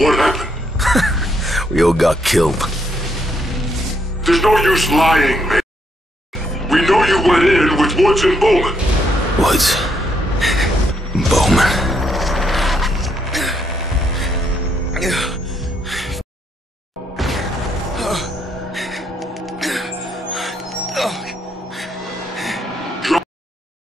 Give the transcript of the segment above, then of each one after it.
What happened? We all got killed. There's no use lying, man. We know you went in with Woods and Bowman. Woods. Bowman.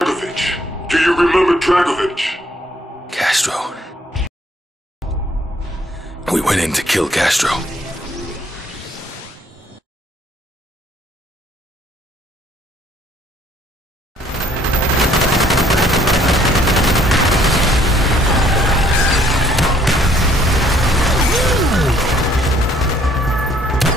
Dragovich. Do you remember Dragovich? Castro. We went in to kill Castro.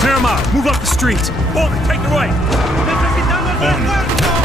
Clear them out. Move up the street. Bowman, take the right. Hostile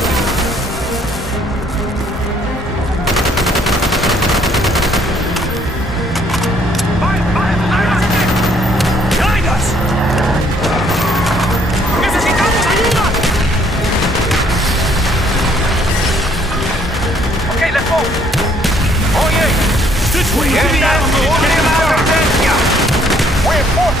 Reinforce.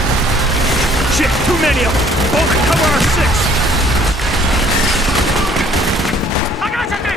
Shit, too many of them! Cover our six! ¡Agáchate!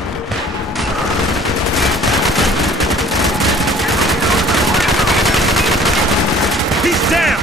He's down!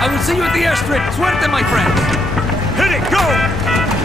I will see you at the airstrip. Suerte, my friend. Hit it, go!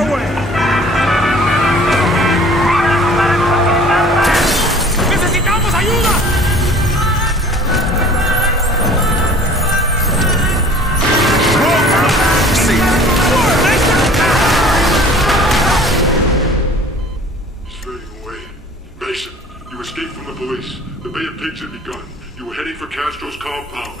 police. Bay of Pigs had begun. You were heading for Castro's compound.